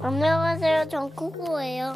안녕하세요. 전 코코예요.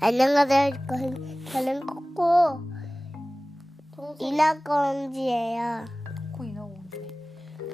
안녕하세요. 전- 저는 코코 이나건지예요. 코코 인어공주.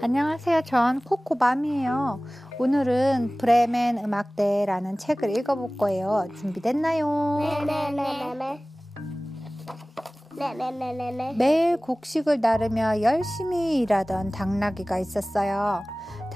안녕하세요. 전 코코맘이에요. 오늘은 브레멘 음악대라는 책을 읽어볼 거예요. 준비됐나요? 네네네네 네. 네네네네네. 매일 곡식을 나르며 열심히 일하던 당나귀가 있었어요.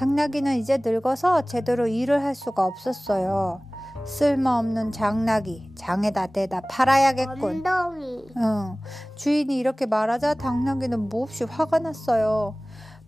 당나귀는 이제 늙어서 제대로 일을 할 수가 없었어요. 쓸모없는 장나귀, 장에다 대다 팔아야겠군. 엉덩이. 응. 주인이 이렇게 말하자 당나귀는 몹시 화가 났어요.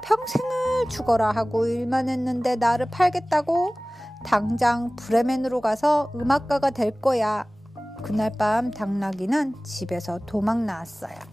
평생을 죽어라 하고 일만 했는데 나를 팔겠다고? 당장 브레멘으로 가서 음악가가 될 거야. 그날 밤 당나귀는 집에서 도망 나왔어요.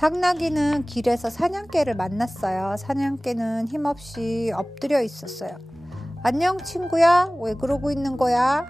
당나귀는 길에서 사냥개를 만났어요. 사냥개는 힘없이 엎드려 있었어요. 안녕 친구야. 왜 그러고 있는 거야?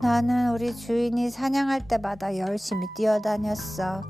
나는 우리 주인이 사냥할 때마다 열심히 뛰어다녔어.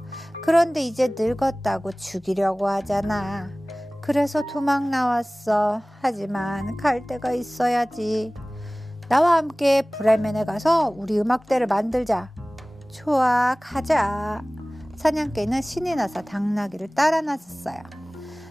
그런데 이제 늙었다고 죽이려고 하잖아. 그래서 도망 나왔어. 하지만 갈 데가 있어야지. 나와 함께 브레멘에 가서 우리 음악대를 만들자. 좋아, 가자. 사냥개는 신이 나서 당나귀를 따라 나섰어요.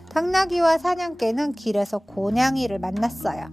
당나귀와 사냥개는 길에서 고냥이를 만났어요.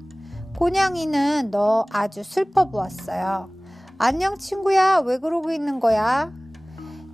고냥이는 너 아주 슬퍼 보았어요. 안녕 친구야 왜 그러고 있는 거야?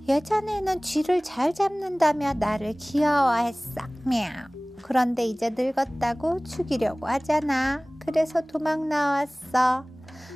예전에는 쥐를 잘 잡는다며 나를 귀여워했어. 미야. 그런데 이제 늙었다고 죽이려고 하잖아. 그래서 도망 나왔어.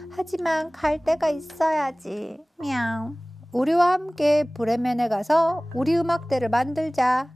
하지만 갈 데가 있어야지. 미야. 우리와 함께 브레멘에 가서 우리 음악대를 만들자.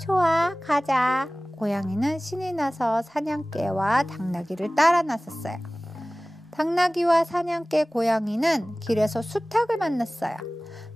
좋아, 가자. 고양이는 신이 나서 사냥개와 당나귀를 따라 나섰어요. 당나귀와 사냥개 고양이는 길에서 수탉을 만났어요.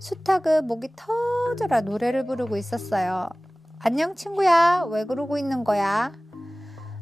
수탉은 목이 터져라 노래를 부르고 있었어요. 안녕 친구야, 왜 그러고 있는 거야?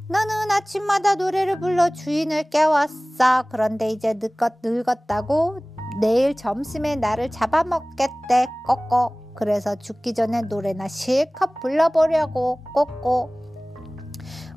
너는 아침마다 노래를 불러 주인을 깨웠어. 그런데 이제 늙었, 늙었다고 내일 점심에 나를 잡아먹겠대. 꼬꼬. 그래서 죽기 전에 노래나 실컷 불러보려고. 꼬꼬.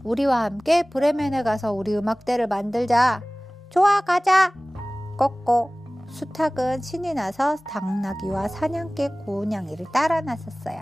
우리와 함께 브레멘에 가서 우리 음악대를 만들자. 좋아 가자 꼬꼬 수탉은 신이 나서 당나귀와 사냥개 고냥이를 따라 나섰어요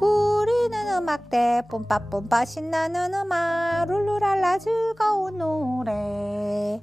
우리는 음악대 뿜빠뿜빠 신나는 음악 룰루랄라 즐거운 노래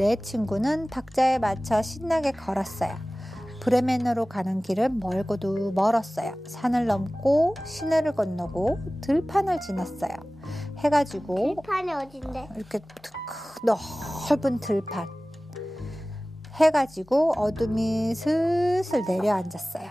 내 친구는 박자에 맞춰 신나게 걸었어요 브레멘으로 가는 길은 멀고도 멀었어요 산을 넘고 시내를 건너고 들판을 지났어요 해가 지고 들판이 어딘데? 이렇게 넓은 들판 해가 지고 어둠이 슬슬 내려앉았어요.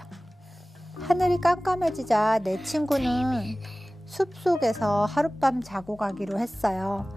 하늘이 깜깜해지자 내 친구는 숲 속에서 하룻밤 자고 가기로 했어요.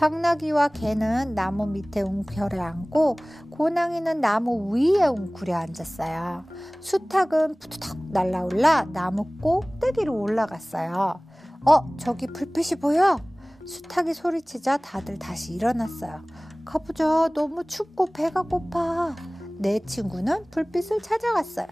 당나귀와 개는 나무 밑에 웅결에 앉고 고낭이는 나무 위에 웅크려 앉았어요. 수탉은 푸드덕 날라올라 나무 꼭대기로 올라갔어요. 어, 저기 불빛이 보여? 수탉이 소리치자 다들 다시 일어났어요. 가보자. 너무 춥고 배가 고파. 내 친구는 불빛을 찾아갔어요.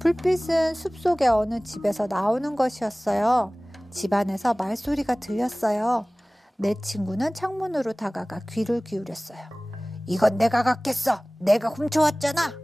불빛은 숲속의 어느 집에서 나오는 것이었어요. 집안에서 말소리가 들렸어요. 내 친구는 창문으로 다가가 귀를 기울였어요. 이건 내가 갖겠어. 내가 훔쳐왔잖아.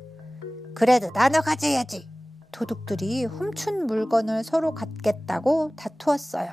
그래도 나눠 가져야지. 도둑들이 훔친 물건을 서로 갖겠다고 다투었어요.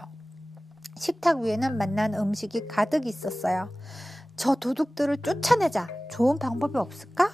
식탁 위에는 맛난 음식이 가득 있었어요. 저 도둑들을 쫓아내자. 좋은 방법이 없을까?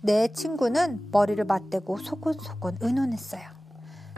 내 친구는 머리를 맞대고 소곤소곤 의논했어요.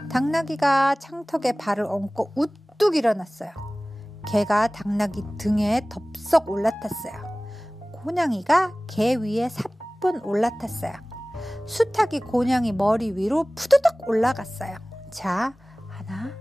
당나귀가 창턱에 발을 얹고 우뚝 일어났어요. 개가 당나귀 등에 덥석 올라탔어요. 고냥이가 개 위에 사뿐 올라탔어요. 수탉이 고냥이 머리 위로 푸드덕 올라갔어요. 자, 하나,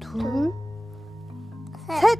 둘, 셋!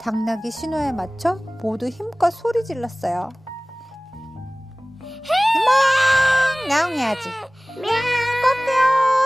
당나귀 신호에 맞춰 모두 힘껏 소리 질렀어요. 희망! 해야지. 꼬뼈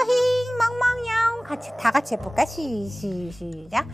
힝 멍멍냥 같이 다 같이 해볼까? 시, 시, 시작.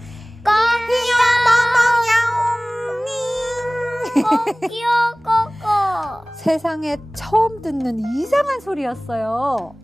꼬삐야 꼬끼요. 세상에 처음 듣는 이상한 소리였어요.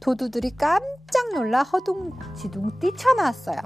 도두들이 깜짝 놀라 허둥지둥 뛰쳐나왔어요.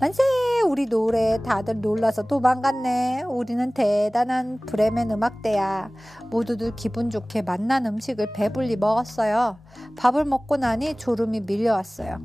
만세! 우리 노래 다들 놀라서 도망갔네. 우리는 대단한 브레멘 음악대야. 모두들 기분 좋게 맛난 음식을 배불리 먹었어요. 밥을 먹고 나니 졸음이 밀려왔어요.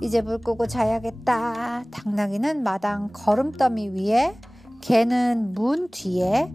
이제 물 끄고 자야겠다. 당나귀는 마당 걸음더미 위에, 개는 문 뒤에,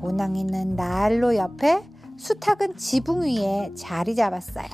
고낭이는 난로 옆에, 수탉은 지붕 위에 자리 잡았어요.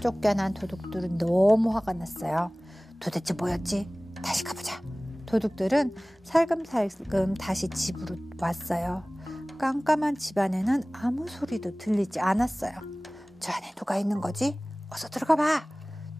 쫓겨난 도둑들은 너무 화가 났어요. 도대체 뭐였지? 다시 가보자. 도둑들은 살금살금 다시 집으로 왔어요. 깜깜한 집 안에는 아무 소리도 들리지 않았어요. 저 안에 누가 있는 거지? 어서 들어가 봐.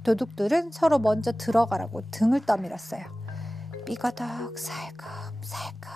도둑들은 서로 먼저 들어가라고 등을 떠밀었어요. 삐거덕 살금살금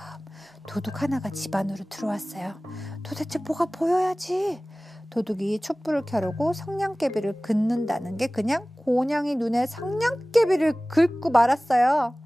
도둑 하나가 집 안으로 들어왔어요. 도대체 뭐가 보여야지. 도둑이 촛불을 켜려고 성냥개비를 긋는다는 게 그냥 고냥이 눈에 성냥개비를 긁고 말았어요.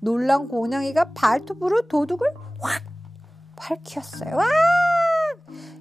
놀란 고냥이가 발톱으로 도둑을 확 밝혔어요. 와!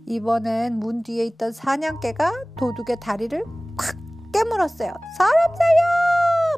이번엔 문 뒤에 있던 사냥개가 도둑의 다리를 콱 깨물었어요. 사람 살려!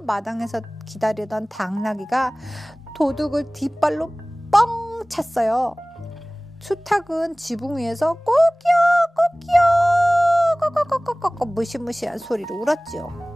마당에서 기다리던 당나귀가 도둑을 뒷발로 뻥 찼어요. 수탉은 지붕 위에서 꼬끼야 꼬끼야 꺼꺼꺼꺼꺼 무시무시한 소리로 울었지요.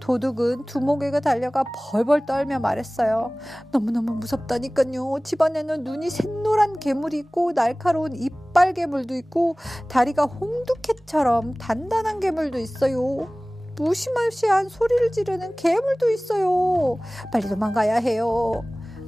도둑은 두목에게 달려가 벌벌 떨며 말했어요. 너무너무 무섭다니까요. 집안에는 눈이 샛노란 괴물이 있고 날카로운 이빨 괴물도 있고 다리가 홍두깨처럼 단단한 괴물도 있어요. 무시무시한 소리를 지르는 괴물도 있어요. 빨리 도망가야 해요.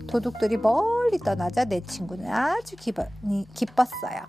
도둑들이 멀리 떠나자 내 친구는 아주 기뻐니, 기뻤어요.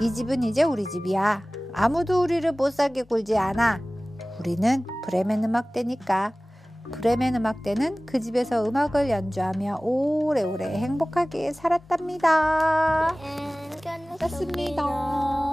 이 집은 이제 우리 집이야. 아무도 우리를 못 살게 굴지 않아. 우리는 브레멘 음악대니까. 브레멘 음악대는 그 집에서 음악을 연주하며 오래오래 행복하게 살았답니다. 음, 끝났습니다.